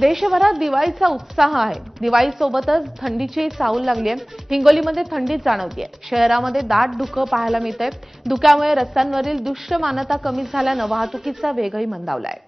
देशभरात दिवाळीचा उत्साह आहे. दिवाळीसोबतच थंडीची चाहूल लागली आहे. हिंगोलीमध्ये थंडी जाणवतीये शहरामध्ये दाट धुकं पाहायला मिळतंय. धुक्यामुळे रस्त्यांवरील दृश्यमानता कमी झाल्यानं वाहतुकीचा वेगही मंदावलाय.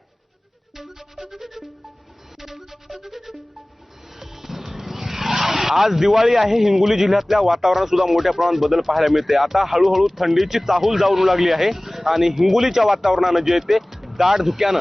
आज दिवाळी आहे. हिंगोली जिल्ह्यातल्या वातावरणात सुद्धा मोठ्या प्रमाणात बदल पाहायला मिळते आता हळूहळू थंडीची चाहूल जाऊन लागली आहे. आणि हिंगोलीच्या वातावरणानं जे आहे ते दाट धुक्यानं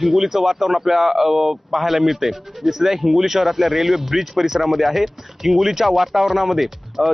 हिंगोलीचं वातावरण आपल्याला पाहायला पाहायला मिळते दिसतंय हिंगोली शहरातल्या रेल्वे ब्रिज परिसरामध्ये आहे हिंगोलीच्या वातावरणामध्ये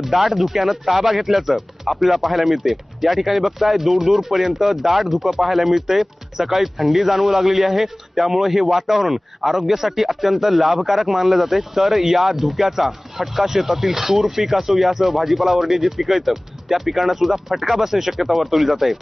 दाट धुक्यानं ताबा घेतल्याचं आपल्याला पाहायला मिळते या ठिकाणी बघताय दूर दूरपर्यंत दाट धुकं पाहायला मिळते सकाळी थंडी जाणवू लागलेली आहे. त्यामुळे हे वातावरण आरोग्यासाठी अत्यंत लाभकारक मानलं जाते तर या धुक्याचा फटका शेतातील तूर पीक असो यासह भाजीपाला वर्णी जे पिकं येतं त्या पिकांना सुद्धा फटका बसण्याची शक्यता वर्तवली जात आहे.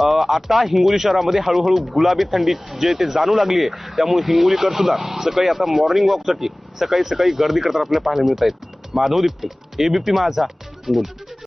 आता हिंगोली शहरामध्ये हळूहळू गुलाबी थंडी जे ते जाणू लागली आहे त्यामुळे हिंगोलीकर सुद्धा सकाळी आता मॉर्निंग वॉकसाठी सकाळी सकाळी गर्दी करताना आपल्याला पाहायला मिळत आहेत. माधव दिप्ते एबीपी माझा हिंगोली.